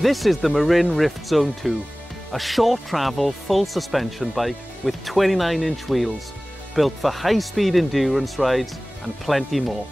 This is the Marin Rift Zone 2, a short travel full suspension bike with 29 inch wheels, built for high speed endurance rides and plenty more.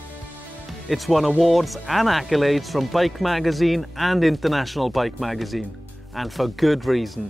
It's won awards and accolades from Bike Magazine and International Bike Magazine, and for good reason.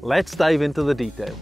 Let's dive into the detail.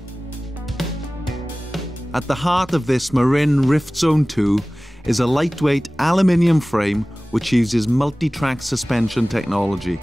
At the heart of this Marin Rift Zone 2 is a lightweight aluminium frame which uses MultiTrac suspension technology,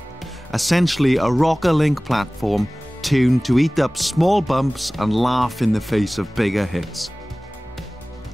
essentially a rocker link platform tuned to eat up small bumps and laugh in the face of bigger hits.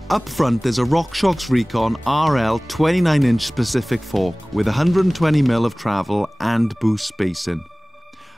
Up front there's a RockShox Recon RL 29 inch specific fork with 120mm of travel and boost spacing.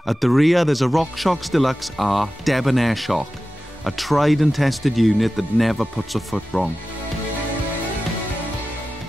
At the rear there's a RockShox Deluxe R Debonair shock, a tried and tested unit that never puts a foot wrong.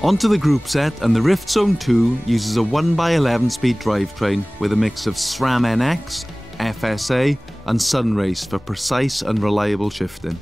Onto the group set and the Rift Zone 2 uses a 1x11 speed drivetrain with a mix of SRAM NX, FSA and Sunrace for precise and reliable shifting.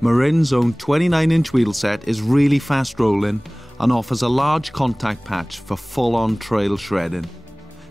Marin's own 29 inch wheel set is really fast rolling and offers a large contact patch for full on trail shredding.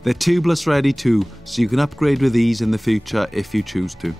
They're tubeless ready too, so you can upgrade with ease in the future if you choose to.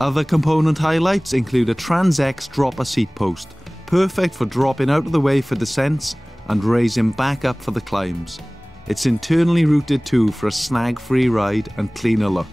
Other component highlights include a TranzX dropper seat post perfect for dropping out of the way for descents and raising back up for the climbs. It's internally routed too for a snag-free ride and cleaner look.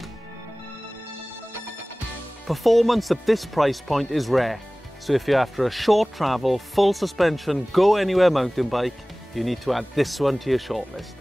Performance at this price point is rare, so if you're after a short travel, full suspension, go anywhere mountain bike, you need to add this one to your shortlist.